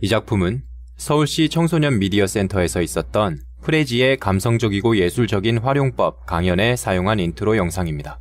이 작품은 서울시 청소년 미디어 센터에서 있었던 Prezi의 감성적이고 예술적인 활용법 강연에 사용한 인트로 영상입니다.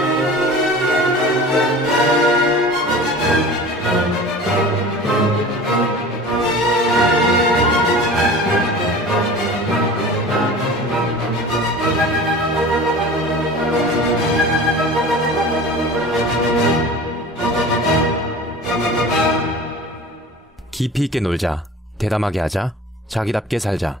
깊이 있게 놀자. 대담하게 하자. 자기답게 살자.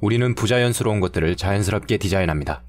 우리는 부자연스러운 것들을 자연스럽게 디자인합니다.